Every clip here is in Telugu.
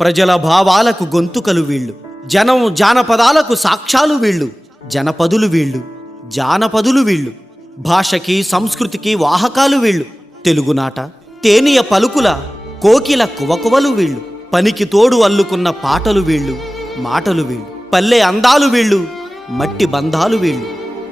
ప్రజల భావాలకు గొంతుకలు వీళ్ళు. జనం జానపదాలకు సాక్ష్యాలు వీళ్ళు. జనపదులు వీళ్ళు. జానపదులు వీళ్ళు. భాషకి సంస్కృతికి వాహకాలు వీళ్ళు. తెలుగునాట తేనియ పలుకుల కోకిల కువకువలు వీళ్ళు. పనికి తోడు అల్లుకున్న పాటలు వీళ్ళు. మాటలు వీళ్ళు. పల్లె అందాలు వీళ్ళు. మట్టి బంధాలు వీళ్ళు.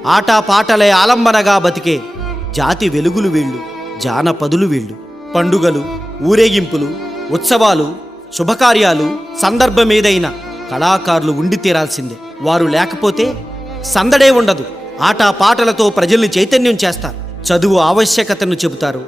ఆటపాటలే ఆలంబనగా బతికే జాతి వెలుగులు వీళ్ళు. జానపదులు వీళ్ళు. పండుగలు ఊరేగింపులు ఉత్సవాలు శుభకార్యాలు సందర్భమేదైనా కళాకారులు ఉండి తీరాల్సిందే. వారు లేకపోతే సందడే ఉండదు. ఆటా పాటలతో ప్రజల్ని చైతన్యం చేస్తారు. చదువు ఆవశ్యకతను చెబుతారు.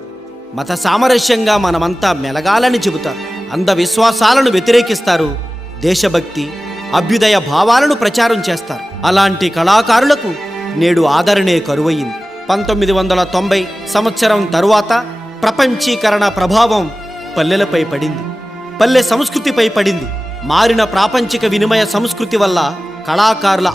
మత సామరస్యంగా మనమంతా మెలగాలని చెబుతారు. అంధవిశ్వాసాలను వ్యతిరేకిస్తారు. దేశభక్తి అభ్యుదయ భావాలను ప్రచారం చేస్తారు. అలాంటి కళాకారులకు నేడు ఆదరణే కరువయింది పంతొమ్మిది వందల తొంభై సంవత్సరం తరువాత ప్రపంచీకరణ ప్రభావం పల్లెలపై పడింది. పల్లె సంస్కృతిపై పడింది. మారిన ప్రాపంచిక వినిమయ సంస్కృతి వల్ల కళాకారుల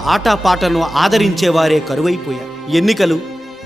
ఆటపాటను ఆదరించేవారే కరువైపోయారు. ఎన్నికలు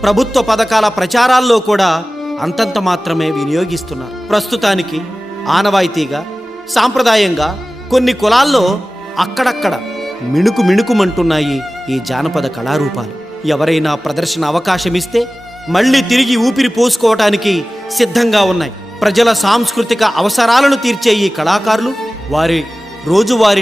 ప్రభుత్వ పథకాల ప్రచారాల్లో కూడా అంతంత మాత్రమే వినియోగిస్తున్నారు. ప్రస్తుతానికి ఆనవాయితీగా సాంప్రదాయంగా కొన్ని కులాల్లో అక్కడక్కడ మిణుకు మిణుకుమంటున్నాయి ఈ జానపద కళారూపాలు. ఎవరైనా ప్రదర్శన అవకాశం ఇస్తే మళ్ళీ తిరిగి ఊపిరి పోసుకోవటానికి సిద్ధంగా ఉన్నాయి. ప్రజల సాంస్కృతిక అవసరాలను తీర్చే ఈ కళాకారులు వారి రోజువారీ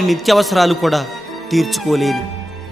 నిత్యావసరాలు కూడా తీర్చుకోలేని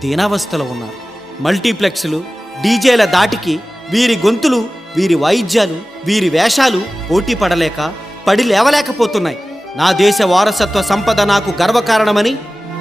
దీనావస్థలో ఉన్నారు. మల్టీప్లెక్స్లు డీజేల దాటికి వీరి గొంతులు వీరి వాయిద్యాలు వీరి వేషాలు పోటీ పడలేక పడి లేవలేకపోతున్నాయి. నా దేశ వారసత్వ సంపద నాకు గర్వకారణమని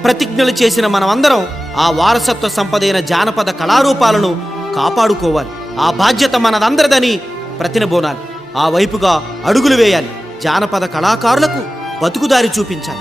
ప్రతిజ్ఞలు చేసిన మనమందరం ఆ వారసత్వ సంపదైన జానపద కళారూపాలను కాపాడుకోవాలి. ఆ బాధ్యత మనదందరిదని ప్రతినబోనాలి ఆ వైపుగా అడుగులు వేయాలి. జానపద కళాకారులకు బతుకుదారి చూపించాలి.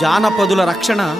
జానపదుల రక్షణ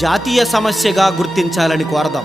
జాతీయ సమస్యగా గుర్తించాలని కోరదాం.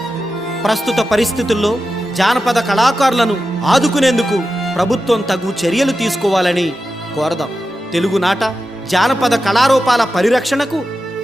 ప్రస్తుత పరిస్థితుల్లో జానపద కళాకారులను ఆదుకునేందుకు ప్రభుత్వం తగు చర్యలు తీసుకోవాలని కోరదాం. తెలుగునాట జానపద కళారూపాల పరిరక్షణకు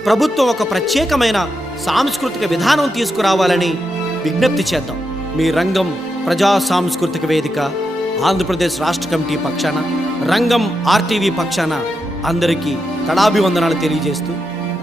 ప్రభుత్వం ఒక ప్రత్యేకమైన సాంస్కృతిక విధానం తీసుకురావాలని విజ్ఞప్తి చేద్దాం. మీ రంగం ప్రజా సాంస్కృతిక వేదిక ఆంధ్రప్రదేశ్ రాష్ట్ర కమిటీ పక్షాన రంగం ఆర్టీవీ పక్షాన అందరికీ కళాభివందనాలు తెలియజేస్తూ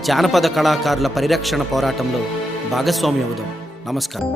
జానపద కళాకారుల పరిరక్షణ పోరాటంలో భాగస్వామి అవుదాం. నమస్కారం.